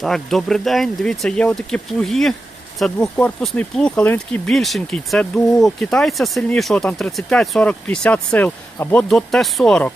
Так, добрий день. Дивіться, є отакі плуги. Це двохкорпусний плуг, але він такий більшенький. Це до китайця сильнішого, там 35, 40, 50 сил, або до Т-40.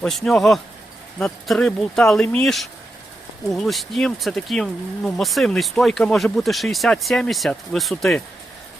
Ось в нього на три болта леміш. Углуснім, це такий ну, масивний, стойка може бути 60-70 висоти.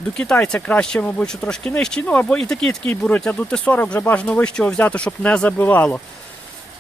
До китайця краще, мабуть, трошки нижчий. Ну або і такий такий беруть, а до Т-40 вже бажано вищого взяти, щоб не забивало.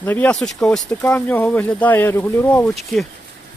Нав'ясочка ось така в нього виглядає, регулювачки.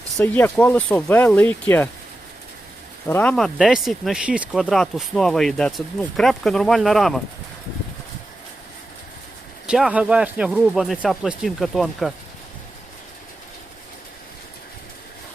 Все є, колесо велике. Рама 10 на 6 квадрат основа йде. Це ну, крепка, нормальна рама. Тяга верхня груба, не ця пластинка тонка.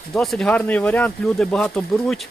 Досить гарний варіант, люди багато беруть.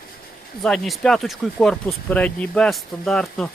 Задній з п'яточкою, корпус, передній без, стандартно.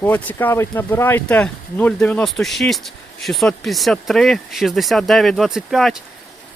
Кого цікавить, набирайте 096 653 69 25.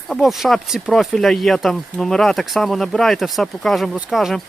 Або в шапці профіля є там номера, так само набирайте, все покажемо, розкажемо.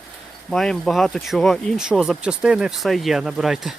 Маємо багато чого іншого, запчастини, все є, набирайте.